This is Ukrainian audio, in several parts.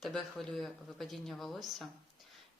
Тебе хвилює випадіння волосся,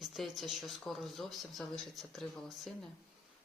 і здається, що скоро зовсім залишиться три волосини.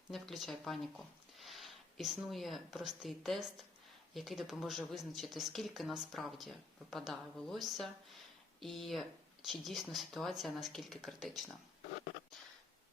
Не включай паніку. Існує простий тест, який допоможе визначити, скільки насправді випадає волосся і чи дійсно ситуація наскільки критична.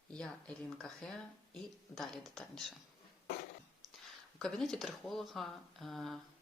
Я Елінка Хе і далі детальніше. У кабінеті трихолога е,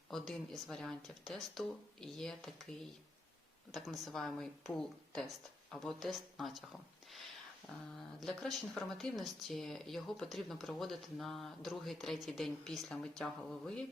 один із варіантів тесту є такий так називаємий пул-тест або тест натягу. Е, Для кращої інформативності його потрібно проводити на другий-третій день після миття голови,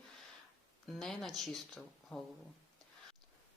не на чисту голову.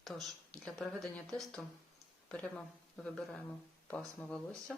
Тож, для проведення тесту беремо, вибираємо пасмо волосся,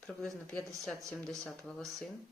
приблизно 50-70 волосин.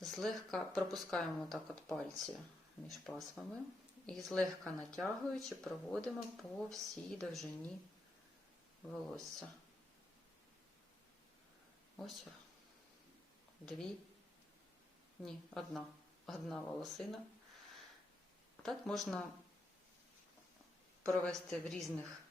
Злегка пропускаємо так от пальці між пасмами і злегка натягуючи, проводимо по всій довжині волосся. Ось дві, ні, одна, одна волосина. Так можна провести в різних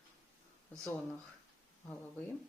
зонах голови.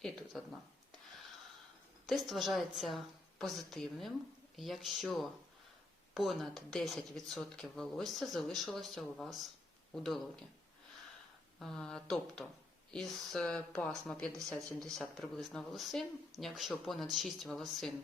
І тут одна. Тест вважається позитивним, якщо понад 10% волосся залишилося у вас у долоні. Тобто із пасма 50-70 приблизно волосин, якщо понад 6 волосин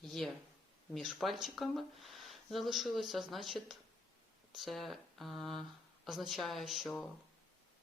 є між пальчиками, залишилося, значить це означає, що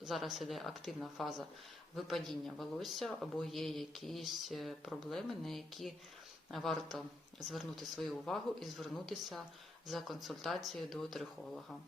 зараз іде активна фаза випадіння волосся або є якісь е, проблеми, на які варто звернути свою увагу і звернутися за консультацією до трихолога.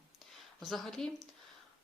Взагалі,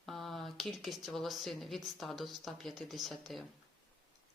е, кількість волосин від 100 до 150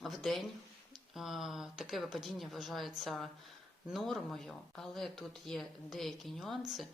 в день. е, Таке випадіння вважається нормою, але тут є деякі нюанси,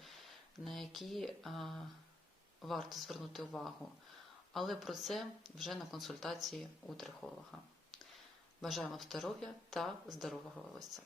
на які варто звернути увагу. Але про це вже на консультації у трихолога. Бажаємо здоров'я та здорового волосся.